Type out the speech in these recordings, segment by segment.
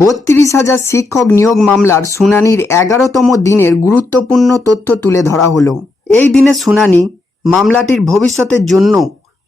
বত্রিশ হাজার শিক্ষক নিয়োগ মামলার শুনানির এগারোতম দিনের গুরুত্বপূর্ণ তথ্য তুলে ধরা হলো। এই দিনের শুনানি, মামলাটির ভবিষ্যতের জন্য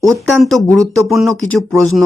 অত্যন্ত গুরুত্বপূর্ণ কিছু প্রশ্ন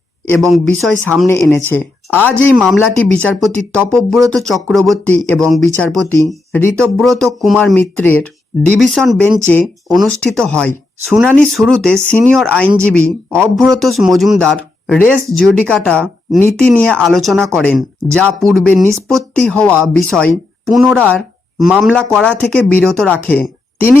এবং বিষয় সামনে এনেছে। আজ এই মামলাটি বিচারপতি তপব্রত চক্রবর্তী এবং বিচারপতি ঋতব্রত কুমার মিত্রের ডিভিশন বেঞ্চে অনুষ্ঠিত হয়। শুনানি শুরুতে সিনিয়র আইনজীবী অভ্রতোষ মজুমদার রেস জুডিকাটা নীতি নিয়ে আলোচনা করেন, যা পূর্বে নিষ্পত্তি হওয়া বিষয় পুনরার মামলা করা থেকে বিরত রাখে। তিনি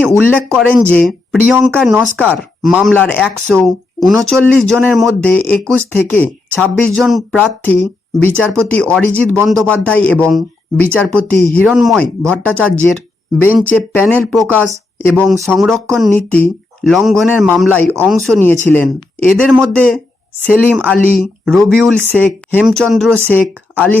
উল্লেখ করেন যে, প্রিয়ঙ্কা নস্কার মামলার একশো উনচল্লিশ জনের মধ্যে একুশ থেকে ছাব্বিশ জন প্রার্থী, বিচারপতি অরিজিৎ বন্দ্যোপাধ্যায় এবং বিচারপতি হিরণময় ভট্টাচার্যের বেঞ্চে প্যানেল প্রকাশ এবং সংরক্ষণ নীতি লঙ্ঘনের মামলায় অংশ নিয়েছিলেন। এদের মধ্যে সেলিম আলী, রবিউল শেখ, হেমচন্দ্র শেখ, আলী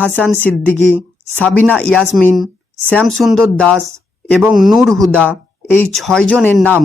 হাসান সিদ্দিকী, সাবিনা ইয়াসমিন, শ্যামসুন্দর দাস এবং নূর হুদা এই ছয়জনের নাম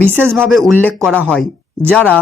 বিশেষভাবে উল্লেখ করা হয়, যারা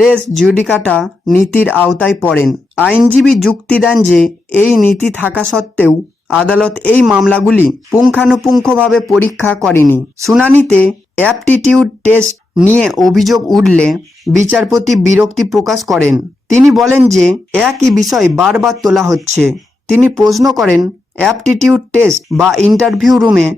রেস জুডিকাটা নীতির আওতায় পড়েন। আইনজীবী যুক্তি দেন যে এই নীতি থাকা সত্ত্বেও আদালত এই মামলাগুলি পুঙ্খানুপুঙ্খভাবে পরীক্ষা করেনি। শুনানিতে অ্যাপটিটিউড টেস্ট নিয়ে অভিযোগ উঠলে বিচারপতি বিরক্তি প্রকাশ করেন। তিনি বলেন যে, একই বিষয় বারবার তোলা হচ্ছে। তিনি প্রশ্ন করেন, অ্যাপটিটিউড টেস্ট বা ইন্টারভিউ রুমে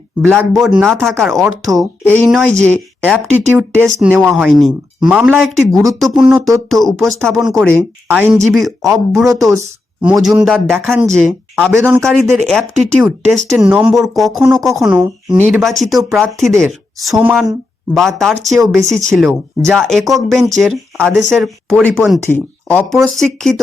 ব্ল্যাকবোর্ড না থাকার অর্থ এই নয় যে অ্যাপটিটিউড টেস্ট নেওয়া হয়নি। মামলা একটি গুরুত্বপূর্ণ তথ্য উপস্থাপন করে আইনজীবী অভ্রতোষ মজুমদার দেখান যে, আবেদনকারীদের অ্যাপটিটিউড টেস্টের নম্বর কখনো কখনো নির্বাচিত প্রার্থীদের সমান বা তার চেয়েও বেশি ছিল, যা একক বেঞ্চের আদেশের পরিপন্থী। অপ্রশিক্ষিত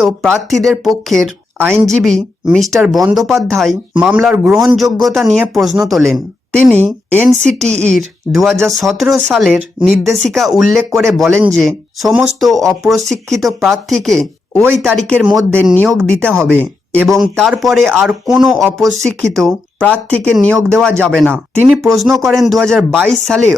প্রার্থীদের পক্ষের আইনজীবী মিস্টার বন্দ্যোপাধ্যায় মামলার গ্রহণযোগ্যতা নিয়ে প্রশ্ন তোলেন। তিনি এনসিটিইর দু হাজার সতেরো সালের নির্দেশিকা উল্লেখ করে বলেন যে, সমস্ত অপ্রশিক্ষিত প্রার্থীকে ওই তারিখের মধ্যে নিয়োগ দিতে হবে। এবং তারপরে আর কোনো অপ্রশিক্ষিত প্রার্থীকে নিয়োগ দেওয়া যাবে না। তিনি প্রশ্ন করেন দু হাজার বাইশ সালে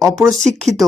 অপ্রশিক্ষিত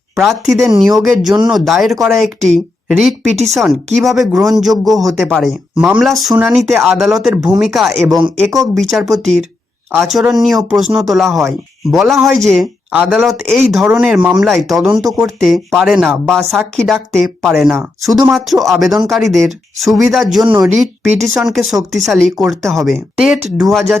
প্রার্থীদের নিয়োগের জন্য দায়ের করা একটি রিট পিটিশন কীভাবে গ্রহণযোগ্য হতে পারে? মামলার শুনানিতে আদালতের ভূমিকা এবং একক বিচারপতির আচরণ নিয়েও প্রশ্ন তোলা হয়। বলা হয় যে আদালত এই ধরনের মামলায় তদন্ত করতে পারে না বা সাক্ষী ডাকতে পারে না। শুধুমাত্র আবেদনকারীদের সুবিধার জন্য রিট পিটিশনকে শক্তিশালী করতে হবে। টেট দু হাজার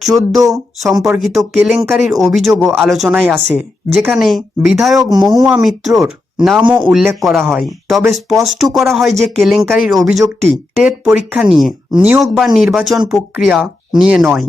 চোদ্দ সম্পর্কিত কেলেঙ্কারির অভিযোগও আলোচনায় আসে, যেখানে বিধায়ক মহুয়া মিত্রর নামও উল্লেখ করা হয়। তবে স্পষ্ট করা হয় যে কেলেঙ্কারির অভিযোগটি টেট পরীক্ষা নিয়ে নিয়োগ বা নির্বাচন প্রক্রিয়া নিয়ে নয়।